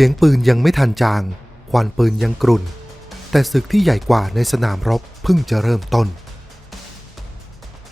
สียงปืนยังไม่ทันจาง ควันปืนยังกรุ่น แต่ศึกที่ใหญ่กว่าในสนามรบเพิ่งจะเริ่มต้น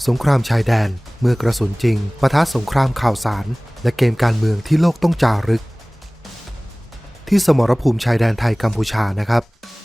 สงครามชายแดนเมื่อกระสุนจริงปะทะสงครามข่าวสาร และเกมการเมืองที่โลกต้องจารึก ที่สมรภูมิชายแดนไทยกัมพูชานะครับ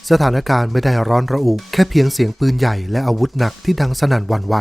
สถานการณ์ไม่ได้ร้อนระอุแค่เพียงเสียงปืนใหญ่และอาวุธหนักที่ดังสนั่นหวั่นไหว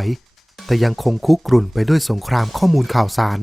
แต่ยังคงคุกรุ่นไปด้วยสงครามข้อมูลข่าวสาร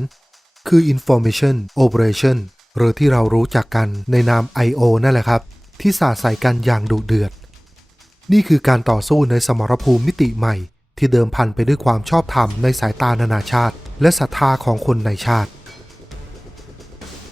คือ information operation หรือที่เรารู้จักกันในนาม I.O. นั่นแหละครับ ที่สาดใส่กันอย่างดุเดือด นี่คือการต่อสู้ในสมรภูมิมิติใหม่ ที่เดิมพันไปด้วยความชอบธรรมในสายตานานาชาติ และศรัทธาของคนในชาติ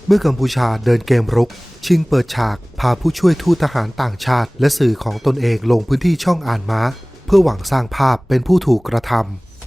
เมื่อกัมพูชาเดินเกมรุก ชิงเปิดฉากพาผู้ช่วยทูตทหารต่างชาติ และสื่อของตนเองลงพื้นที่ช่องอ่านม้า เพื่อหวังสร้างภาพเป็นผู้ถูกกระท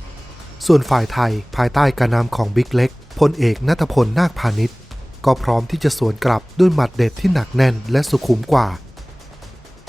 ำส่วนฝ่ายไทยภายใต้การนำของบิ๊กเล็กพลเอกนัทพลนาคพาณิชย์ ก็พร้อมที่จะสวนกลับด้วยหมัดเด็ดที่หนักแน่นและสุขุมกว่า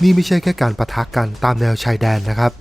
นี่ไม่ใช่แค่การประทะกันตามแนวชายแดนนะครับ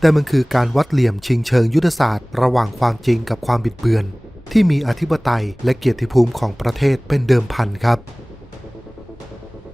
แต่มันคือการวัดเหลี่ยมชิงเชิงยุทธศาสตร์ ระหว่างความจริงกับความบิดเบือน ที่มีอธิปไตยและเกียรติภูมิของประเทศเป็นเดิมพันครับ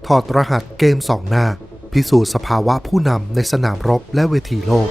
ถอดรหัสเกมสองหน้า พิสูจน์สภาวะผู้นำในสนามรบและเวทีโลก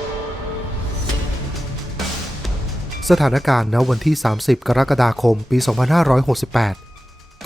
สถานการณ์ณวันที่ 30 กรกฎาคม ปี 2568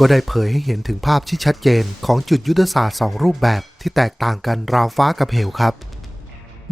ก็ได้เผยให้เห็นถึงภาพที่ชัดเจนของจุดยุทธศาสตร์ 2 รูปแบบที่แตกต่างกันราวฟ้ากับเหวครับ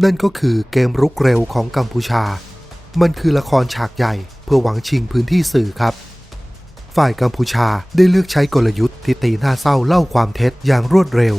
นั่นก็คือเกมรุกเร็วของกัมพูชา มันคือละครฉากใหญ่เพื่อหวังชิงพื้นที่สื่อครับ ฝ่ายกัมพูชาได้เลือกใช้กลยุทธ์ที่ตีหน้าเศร้าเล่าความเท็จอย่างรวดเร็ว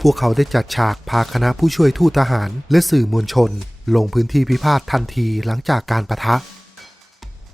พวกเขาได้จัดฉากพาคณะผู้ช่วยทูตทหารและสื่อมวลชน ลงพื้นที่พิพาททันทีหลังจากการประทะ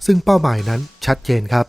ซึ่งเป้าหมายนั้นชัดเจนครับ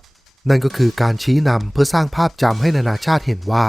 นั่นก็คือการชี้นำเพื่อสร้างภาพจำให้นานาชาติเห็นว่า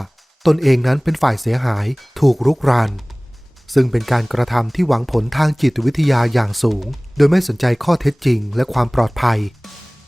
ตนเองนั้นเป็นฝ่ายเสียหายถูกรุกราน ซึ่งเป็นการกระทำที่หวังผลทางจิตวิทยาอย่างสูง โดยไม่สนใจข้อเท็จจริงและความปลอดภัย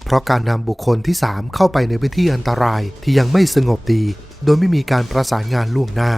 เพราะการนำบุคคลที่ 3 เข้าไปในพื้นที่อันตรายที่ยังไม่สงบดี โดยไม่มีการประสานงานล่วงหน้า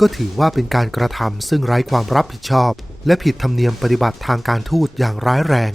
ก็ถือว่าเป็นการกระทำซึ่งไร้ความรับผิดชอบ และผิดธรรมเนียมปฏิบัติทางการทูตอย่างร้ายแรง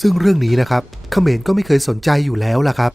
ซึ่งเรื่องนี้นะครับ เขมรก็ไม่เคยสนใจอยู่แล้วล่ะครับ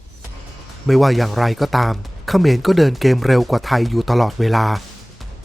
ไม่ว่าอย่างไรก็ตาม เขมรก็เดินเกมเร็วกว่าไทยอยู่ตลอดเวลา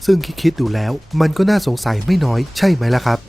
ซึ่งคิดๆดูแล้วมันก็น่าสงสัยไม่น้อยใช่ไหมล่ะครับ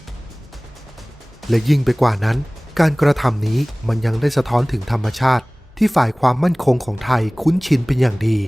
และยิ่งไปกว่านั้น การกระทำนี้มันยังได้สะท้อนถึงธรรมชาติที่ฝ่ายความมั่นคงของไทยคุ้นชินเป็นอย่างดี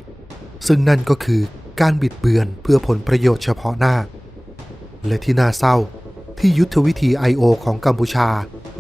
ซึ่งนั่นก็คือการบิดเบือนเพื่อผลประโยชน์เฉพาะหน้า และที่น่าเศร้าที่ยุทธวิธี I.O. ของกัมพูชา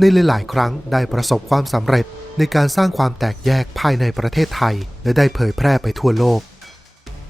ในหลาย ๆ ครั้งได้ประสบความสำเร็จในการสร้างความแตกแยกภายในประเทศไทย และได้เผยแพร่ไปทั่วโลก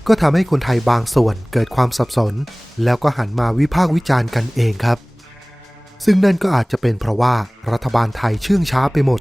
ก็ทำให้คนไทยบางส่วนเกิดความสับสน แล้วก็หันมาวิพากษ์วิจารณ์กันเองครับ ซึ่งนั่นก็อาจจะเป็นเพราะว่ารัฐบาลไทยเชื่องช้าไปหมด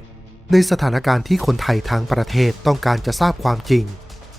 ในสถานการณ์ที่คนไทยทั้งประเทศต้องการจะทราบความจริง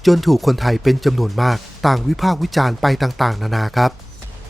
จนถูกคนไทยเป็นจำนวนมากต่างวิพากษ์วิจารณ์ไปต่าง ๆ นานาครับ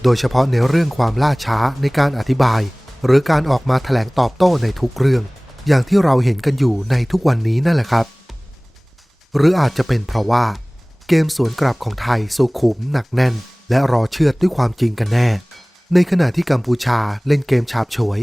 โดยเฉพาะในเรื่องความล่าช้าในการอธิบาย หรือการออกมาแถลงตอบโต้ในทุกเรื่อง อย่างที่เราเห็นกันอยู่ในทุกวันนี้นั่นแหละครับ หรืออาจจะเป็นเพราะว่า เกมสวนกลับของไทยสุขุมหนักแน่น และรอเชื่อดด้วยความจริงกันแน่ ในขณะที่กัมพูชาเล่นเกมฉาบฉวย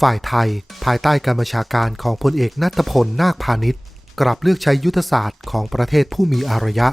ฝ่ายไทยภายใต้การบัญชาการของพลเอกนัทพลนาคพาณิชย์กลับเลือกใช้ยุทธศาสตร์ของประเทศผู้มีอารยะ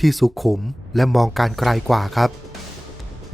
ที่สุขุมและมองการไกลกว่าครับ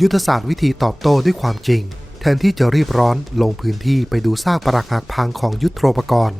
ยุทธศาสตร์วิธีตอบโต้ด้วยความจริง นที่จะรีบร้อนลงพื้นที่ไปดูซากปรักหักพังของยุทธโธปกรณ์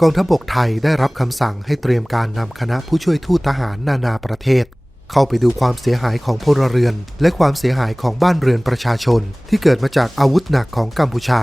กองทัพบกไทยได้รับคำสั่งให้เตรียมการนำคณะผู้ช่วยทูตทหารนานาประเทศ เข้าไปดูความเสียหายของพลเรือน และความเสียหายของบ้านเรือนประชาชน ที่เกิดมาจากอาวุธหนักของกัมพูชา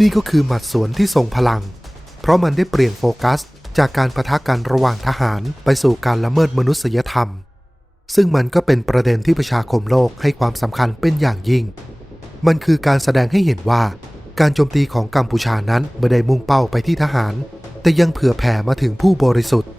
นี่ก็คือหมัดสวนที่ทรงพลัง เพราะมันได้เปลี่ยนโฟกัส จากการประทะกันระหว่างทหารไปสู่การละเมิดมนุษยธรรม ซึ่งมันก็เป็นประเด็นที่ประชาคมโลกให้ความสำคัญเป็นอย่างยิ่ง มันคือการแสดงให้เห็นว่า การโจมตีของกัมพูชานั้นไม่ได้มุ่งเป้าไปที่ทหาร แต่ยังเผื่อแผ่มาถึงผู้บริสุทธิ์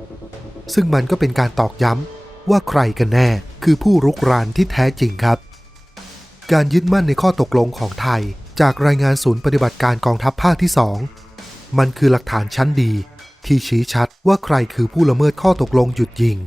ซึ่งมันก็เป็นการตอกย้ำว่าใครกันแน่คือผู้รุกรานที่แท้จริงครับ การยึดมั่นในข้อตกลงของไทย จากรายงานศูนย์ปฏิบัติการกองทัพภาคที่2มันคือหลักฐานชั้นดี ที่ชี้ชัดว่าใครคือผู้ละเมิดข้อตกลงหยุดยิง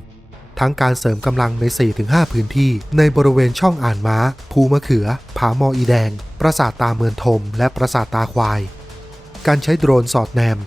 ทั้งการเสริมกำลังใน 4-5 พื้นที่ ในบริเวณช่องอ่านม้า ภูมะเขือ ผามออีแดง ปราสาทตาเมือนทม และปราสาทตาควาย การใช้โดรนสอดแนม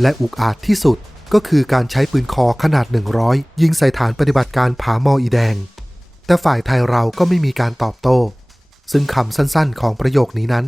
และอุกอาจที่สุดก็คือการใช้ปืนคอขนาด 100 ยิงใส่ฐานปฏิบัติการผามออีแดง แต่ฝ่ายไทยเราก็ไม่มีการตอบโต้ ซึ่งคำสั้นๆ ของประโยคนี้นั้น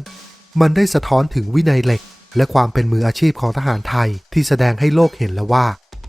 มันได้สะท้อนถึงวินัยเหล็ก และความเป็นมืออาชีพของทหารไทยที่แสดงให้โลกเห็นแล้วว่า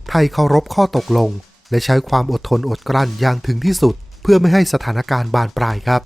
ไทยเคารพข้อตกลง และใช้ความอดทนอดกลั้นอย่างถึงที่สุด เพื่อไม่ให้สถานการณ์บานปลายครับ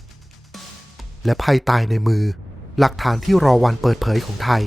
และภัยตายในมือ หลักฐานที่รอวันเปิดเผยของไทย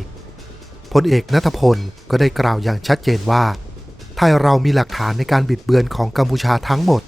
พลเอกนัทพลก็ได้กล่าวอย่างชัดเจนว่า ไทยเรามีหลักฐานในการบิดเบือนของกัมพูชาทั้งหมด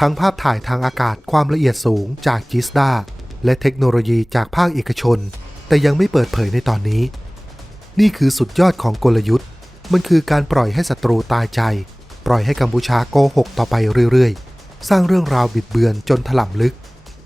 ทั้งภาพถ่ายทางอากาศความละเอียดสูงจากจิสดาและเทคโนโลยีจากภาคเอกชน แต่ยังไม่เปิดเผยในตอนนี้ นี่คือสุดยอดของกลยุทธ์ มันคือการปล่อยให้ศัตรูตายใจ ปล่อยให้กัมพูชาโกหกต่อไปเรื่อยๆ สร้างเรื่องราวบิดเบือนจนถล่มลึก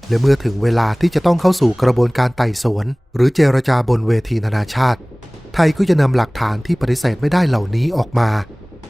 และเมื่อถึงเวลาที่จะต้องเข้าสู่กระบวนการไต่สวน หรือเจรจาบนเวทีนานาชาติ ไทยก็จะนำหลักฐานที่ปฏิเสธไม่ได้เหล่านี้ออกมา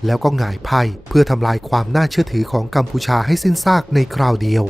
แล้วก็หงายไพ่เพื่อทำลายความน่าเชื่อถือของกัมพูชาให้สิ้นซากในคราวเดียว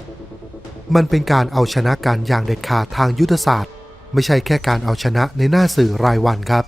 มันเป็นการเอาชนะกันอย่างเด็ดขาดทางยุทธศาสตร์ ไม่ใช่แค่การเอาชนะในหน้าสื่อรายวันครับ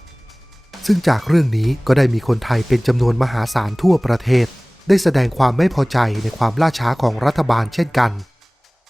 ซึ่งจากเรื่องนี้ก็ได้มีคนไทยเป็นจำนวนมหาศาลทั่วประเทศ ได้แสดงความไม่พอใจในความล่าช้าของรัฐบาลเช่นกัน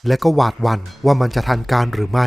และก็หวาดวันว่ามันจะทันการหรือไม่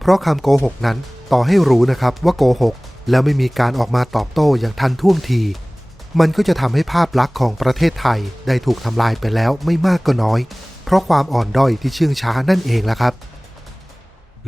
เพราะคำโกหกนั้นต่อให้รู้นะครับว่าโกหก แล้วไม่มีการออกมาตอบโต้อย่างทันท่วงที มันก็จะทำให้ภาพลักษณ์ของประเทศไทยได้ถูกทำลายไปแล้วไม่มากก็น้อย เพราะความอ่อนด้อยที่เชื่องช้านั่นเองแหละครับ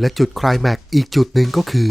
และจุดคลายแม็กซ์อีกจุดหนึ่งก็คือ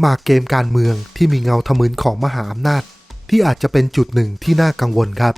หมากเกมการเมืองที่มีเงาทะมึนของมหาอำนาจ ที่อาจจะเป็นจุดหนึ่งที่น่ากังวลครับ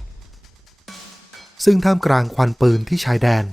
ซึ่งท่ามกลางควันปืนที่ชายแดน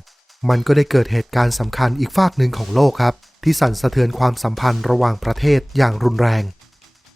มันก็ได้เกิดเหตุการณ์สำคัญอีกฝากหนึ่งของโลกครับ ที่สั่นสะเทือนความสัมพันธ์ระหว่างประเทศอย่างรุนแรง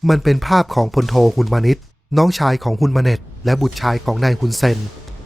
มันเป็นภาพของพลโทฮุนมานิตน้องชายของฮุนมาเน็ตและบุตรชายของนายฮุนเซน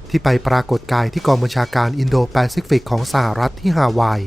ที่ไปปรากฏกายที่กองบัญชาการอินโดแปซิฟิกของสหรัฐที่ฮาวาย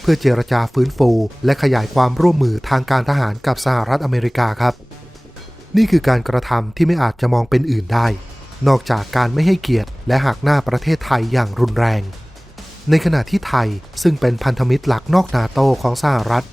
เพื่อเจรจาฟื้นฟู และขยายความร่วมมือทางการทหารกับสหรัฐอเมริกาครับ นี่คือการกระทำที่ไม่อาจจะมองเป็นอื่นได้ นอกจากการไม่ให้เกียรติ และหักหน้าประเทศไทยอย่างรุนแรง ในขณะที่ไทยซึ่งเป็นพันธมิตรหลักนอกนาโตของสหรัฐ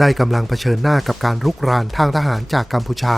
ได้กำลังเผชิญหน้ากับการรุกรานทางทหารจากกัมพูชา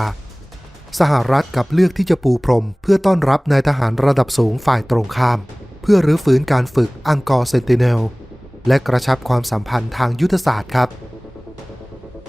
สหรัฐกับเลือกที่จะปูพรม เพื่อต้อนรับนายทหารระดับสูงฝ่ายตรงข้าม เพื่อรื้อฟื้นการฝึกอังกอร์เซนติเนลและกระชับความสัมพันธ์ทางยุทธศาสตร์ครับ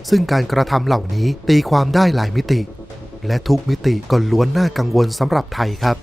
ซึ่งการกระทำเหล่านี้ตีความได้หลายมิติ และทุกมิติก็ล้วนน่ากังวลสำหรับไทยครับ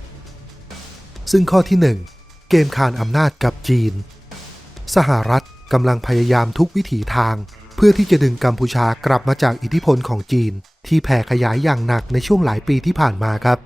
ซึ่งข้อที่ 1 เกมคานอำนาจกับจีน สหรัฐกำลังพยายามทุกวิถีทาง เพื่อที่จะดึงกัมพูชากลับมาจากอิทธิพลของจีน ที่แผ่ขยายอย่างหนักในช่วงหลายปีที่ผ่านมาครับ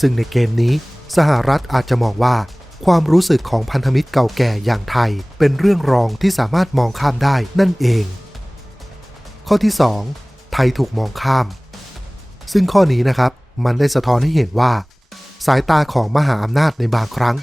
ซึ่งในเกมนี้สหรัฐอาจจะมองว่า ความรู้สึกของพันธมิตรเก่าแก่อย่างไทย เป็นเรื่องรองที่สามารถมองข้ามได้นั่นเอง ข้อที่ 2 ไทยถูกมองข้าม ซึ่งข้อนี้นะครับมันได้สะท้อนให้เห็นว่า สายตาของมหาอำนาจในบางครั้ง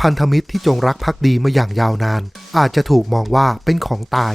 พันธมิตรที่จงรักภักดีมาอย่างยาวนาน อาจจะถูกมองว่าเป็นของตาย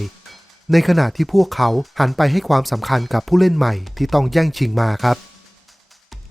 ในขณะที่พวกเขาหันไปให้ความสำคัญกับผู้เล่นใหม่ที่ต้องแย่งชิงมาครับ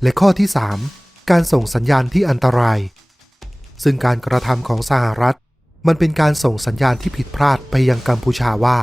และข้อที่ 3 การส่งสัญญาณที่อันตราย ซึ่งการกระทำของสหรัฐ มันเป็นการส่งสัญญาณที่ผิดพลาดไปยังกัมพูชาว่า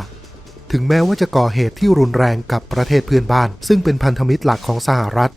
ถึงแม้ว่าจะก่อเหตุที่รุนแรงกับประเทศเพื่อนบ้าน ซึ่งเป็นพันธมิตรหลักของสหรัฐ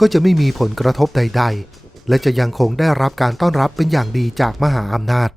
ก็จะไม่มีผลกระทบใด ๆ และจะยังคงได้รับการต้อนรับเป็นอย่างดีจากมหาอำนาจ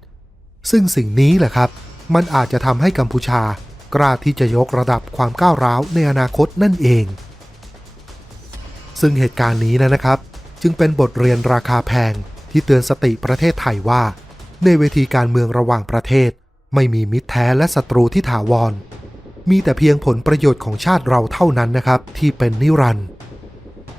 ซึ่งสิ่งนี้แหละครับ มันอาจจะทำให้กัมพูชากล้าที่จะยกระดับความก้าวร้าวในอนาคตนั่นเอง ซึ่งเหตุการณ์นี้นะครับ จึงเป็นบทเรียนราคาแพงที่เตือนสติประเทศไทยว่า ในเวทีการเมืองระหว่างประเทศ ไม่มีมิตรแท้และศัตรูที่ถาวร มีแต่เพียงผลประโยชน์ของชาติเราเท่านั้นนะครับ ที่เป็นนิรันด์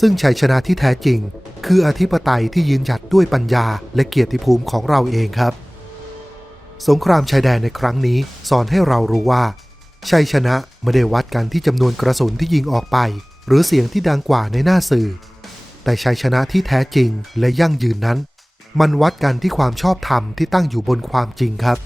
ซึ่งชัยชนะที่แท้จริง คืออธิปไตยที่ยืนหยัดด้วยปัญญาและเกียรติภูมิของเราเองครับ สงครามชายแดนในครั้งนี้สอนให้เรารู้ว่า ชัยชนะไม่ได้วัดกันที่จำนวนกระสุนที่ยิงออกไป หรือเสียงที่ดังกว่าในหน้าสื่อ แต่ชัยชนะที่แท้จริงและยั่งยืนนั้น มันวัดกันที่ความชอบธรรมที่ตั้งอยู่บนความจริงครับ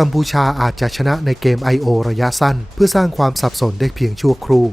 กัมพูชาอาจจะชนะในเกม I.O. ระยะสั้น เพื่อสร้างความสับสนได้เพียงชั่วครู่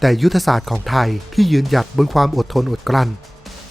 แต่ยุทธศาสตร์ของไทยที่ยืนหยัดบนความอดทนอดกลั้น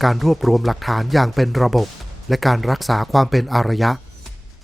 การรวบรวมหลักฐานอย่างเป็นระบบ และการรักษาความเป็นอารยะ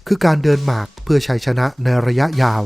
คือการเดินหมากเพื่อชัยชนะในระยะยาว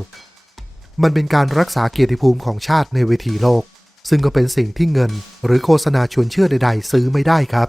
มันเป็นการรักษาเกียรติภูมิของชาติในเวทีโลก ซึ่งก็เป็นสิ่งที่เงิน หรือโฆษณาชวนเชื่อใด ๆ ซื้อไม่ได้ครับ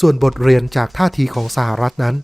ส่วนบทเรียนจากท่าทีของสหรัฐนั้น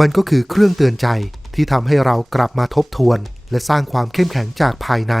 มันก็คือเครื่องเตือนใจ ที่ทำให้เรากลับมาทบทวน และสร้างความเข้มแข็งจากภายใน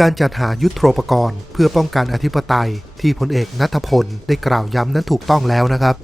การจัดหายุทโธปกรณ์เพื่อป้องกันอธิปไตยที่พลเอกนัทพลได้กล่าวย้ำนั้นถูกต้องแล้วนะครับ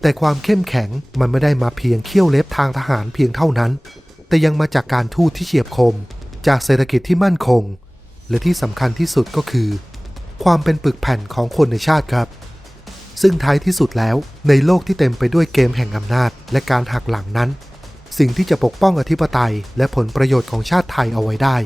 แต่ความเข้มแข็งมันไม่ได้มาเพียงเขี้ยวเล็บทางทหารเพียงเท่านั้น แต่ยังมาจากการทูตที่เฉียบคม จากเศรษฐกิจที่มั่นคง และที่สำคัญที่สุดก็คือ ความเป็นปึกแผ่นของคนในชาติครับซึ่งท้ายที่สุดแล้วในโลกที่เต็มไปด้วยเกมแห่งอำนาจ และการหักหลังนั้น สิ่งที่จะปกป้องอธิปไตย และผลประโยชน์ของชาติไทยเอาไว้ได้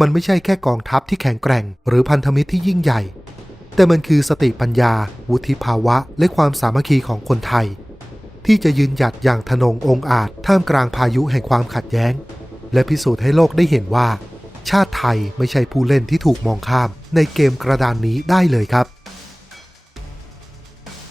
มันไม่ใช่แค่กองทัพที่แข็งแกร่ง หรือพันธมิตรที่ยิ่งใหญ่ แต่มันคือสติปัญญา วุฒิภาวะ และความสามัคคีของคนไทย ที่จะยืนหยัดอย่างทนงองอาจท่ามกลางพายุแห่งความขัดแย้ง และพิสูจน์ให้โลกได้เห็นว่า ชาติไทยไม่ใช่ผู้เล่นที่ถูกมองข้าม ในเกมกระดานนี้ได้เลยครับ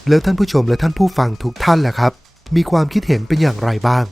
แล้วท่านผู้ชมและท่านผู้ฟังทุกท่านแหละครับ มีความคิดเห็นเป็นอย่างไรบ้าง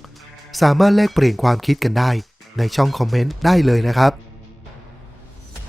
สามารถแลกเปลี่ยนความคิดกันได้ในช่องคอมเมนต์ได้เลยนะครับ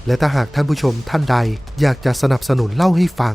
และถ้าหากท่านผู้ชมท่านใดอยากจะสนับสนุนเล่าให้ฟัง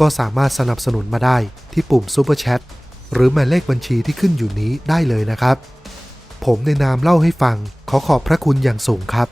ก็สามารถสนับสนุนมาได้ที่ปุ่ม Super Chat หรือหมายเลขบัญชีที่ขึ้นอยู่นี้ได้เลยนะครับ ผมในนามเล่าให้ฟัง ขอขอบพระคุณอย่างสูงครับ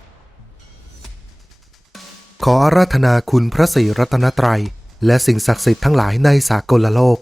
ขออาราธนาคุณพระศรีรัตนตรัย และสิ่งศักดิ์สิทธิ์ทั้งหลายในสากลโลก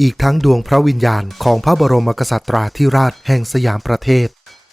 อีกทั้งดวงพระวิญญาณของพระบรมกษัตราธิราชแห่งสยามประเทศ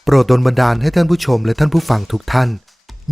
โปรดดลบันดาลให้ท่านผู้ชมและท่านผู้ฟังทุกท่าน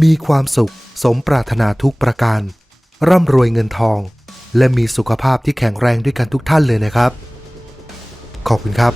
มีความสุขสมปรารถนาทุกประการ ร่ำรวยเงินทอง และมีสุขภาพที่แข็งแรงด้วยกันทุกท่านเลยนะครับ ขอบคุณครับ